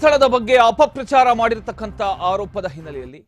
ಸ್ಥಳದ ಬಗ್ಗೆ ಅಪಪ್ರಚಾರ ಮಾಡಿರತಕ್ಕಂಥ ಆರೋಪದ ಹಿನ್ನೆಲೆಯಲ್ಲಿ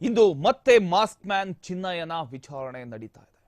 ಇಂದು ಮತ್ತೆ ಮಾಸ್ಕ್ ಮ್ಯಾನ್ ಚಿನ್ನಯ್ಯನ ವಿಚಾರಣೆ ನಡೀತಾ ಇದೆ.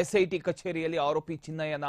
ಎಸ್ಐಟಿ ಕಚೇರಿಯಲ್ಲಿ ಆರೋಪಿ ಚಿನ್ನಯ್ಯನ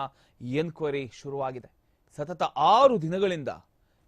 ಎನ್ಕ್ವೈರಿ ಶುರುವಾಗಿದೆ. ಸತತ ಆರು ದಿನಗಳಿಂದ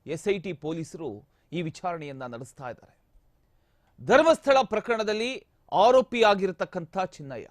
ಎಸ್ಐಟಿ ಪೊಲೀಸರು ಈ ವಿಚಾರಣೆಯನ್ನ ನಡೆಸ್ತಾ ಇದ್ದಾರೆ. ಧರ್ಮಸ್ಥಳ ಪ್ರಕರಣದಲ್ಲಿ ಆರೋಪಿಯಾಗಿರತಕ್ಕಂಥ ಚಿನ್ನಯ್ಯ.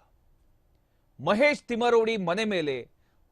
ಮಹೇಶ್ ತಿಮರೋಡಿ ಮನೆ ಮೇಲೆ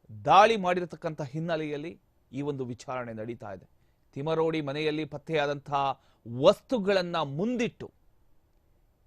ದಾಳಿ ಮಾಡಿರತಕ್ಕಂಥ ಹಿನ್ನೆಲೆಯಲ್ಲಿ ಈ ಒಂದು ವಿಚಾರಣೆ ನಡೀತಾ ಇದೆ. ತಿಮರೋಡಿ ಮನೆಯಲ್ಲಿ ಪತ್ತೆಯಾದಂತಹ ವಸ್ತುಗಳನ್ನು ಮುಂದಿಟ್ಟು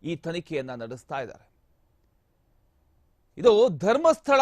ಈ ತನಿಖೆಯನ್ನು ನಡೆಸ್ತಾ ಇದ್ದಾರೆ. ಇದು ಧರ್ಮಸ್ಥಳ,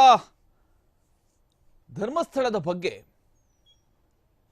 ಧರ್ಮಸ್ಥಳದ ಬಗ್ಗೆ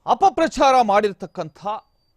ಅಪಪ್ರಚಾರ ಮಾಡಿರ್ತಕ್ಕಂಥ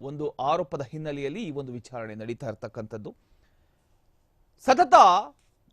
ಒಂದು ಆರೋಪದ ಹಿನ್ನೆಲೆಯಲ್ಲಿ ಈ ಒಂದು ವಿಚಾರಣೆ ನಡೀತಾ ಇರತಕ್ಕಂಥದ್ದು. ಸತತ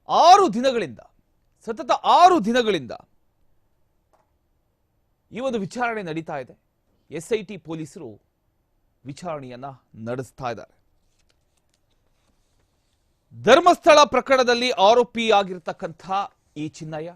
ಆರು ದಿನಗಳಿಂದ, ಸತತ ಆರು ದಿನಗಳಿಂದ ಈ ಒಂದು ವಿಚಾರಣೆ ನಡೀತಾ ಇದೆ. ಎಸ್ ಐ ಟಿ ಪೊಲೀಸರು ವಿಚಾರಣೆಯನ್ನ ನಡೆಸ್ತಾ ಇದ್ದಾರೆ. ಧರ್ಮಸ್ಥಳ ಪ್ರಕರಣದಲ್ಲಿ ಆರೋಪಿಯಾಗಿರ್ತಕ್ಕಂಥ ಈ ಚಿನ್ನಯ್ಯ,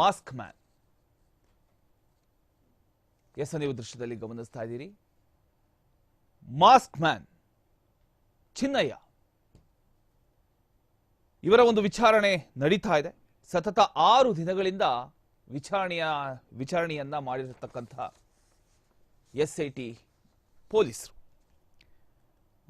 ಮಾಸ್ಕ್ ಮ್ಯಾನ್. ಎಸ್ ನೀವು ದೃಶ್ಯದಲ್ಲಿ ಗಮನಿಸ್ತಾ ಇದ್ದೀರಿ. Mask man, Chinnayya. ಇವರ ಒಂದು ವಿಚಾರಣೆ ನಡೀತಾ ಇದೆ. ಸತತ ಆರು ದಿನಗಳಿಂದ ವಿಚಾರಣೆಯ, ವಿಚಾರಣೆಯನ್ನ ಮಾಡಿರತಕ್ಕಂಥ ಎಸ್ ಐ ಟಿ ಪೊಲೀಸರು.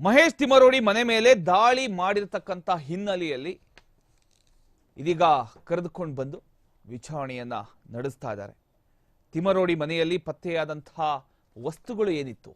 ಮಹೇಶ್ ತಿಮರೋಡಿ ಮನೆ ಮೇಲೆ ದಾಳಿ ಮಾಡಿರತಕ್ಕಂಥ ಹಿನ್ನೆಲೆಯಲ್ಲಿ ಇದೀಗ ಕರೆದುಕೊಂಡು ಬಂದು ವಿಚಾರಣೆಯನ್ನ ನಡೆಸ್ತಾ ಇದ್ದಾರೆ. ತಿಮರೋಡಿ ಮನೆಯಲ್ಲಿ ಪತ್ತೆಯಾದಂತಹ ವಸ್ತುಗಳು ಏನಿತ್ತು,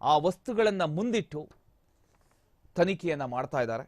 ಆ ವಸ್ತುಗಳನ್ನು ಮುಂದಿಟ್ಟು ತನಿಖೆಯನ್ನ ಮಾಡ್ತಾ ಇದ್ದಾರೆ.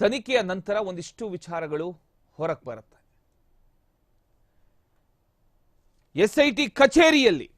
ತನಿಖೆಯ ನಂತರ ಒಂದಿಷ್ಟು ವಿಚಾರಗಳು ಹೊರಕ್ಕೆ ಬರುತ್ತೆ. ಎಸ್ ಐ ಟಿ ಕಚೇರಿಯಲ್ಲಿ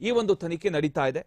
ಈ ಒಂದು ತನಿಖೆ ನಡೀತಾ ಇದೆ.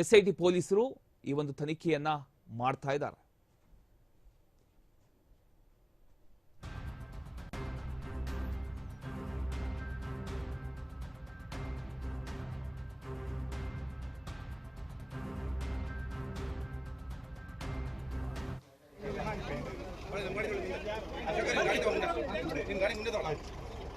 ಎಸ್ ಐ ಟಿ ಪೊಲೀಸರು ಈ ಒಂದು ತನಿಖೆಯನ್ನ ಮಾಡ್ತಾ ಇದ್ದಾರೆ.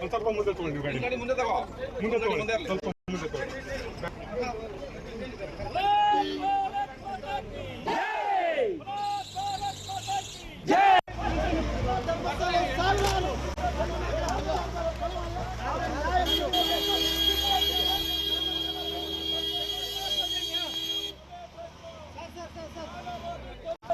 ಒಂದು ಸ್ವಲ್ಪ ಮುಂದೆ ತಗೊಂಡು ಗಾಡಿ ಮುಂದೆ ತಗೋ ಮುಂದೆ ತಗೊಂಡು ಸ್ವಲ್ಪ ಮುಂದೆ ತಗೊಂಡು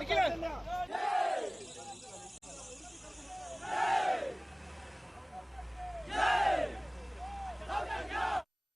Jai Hind!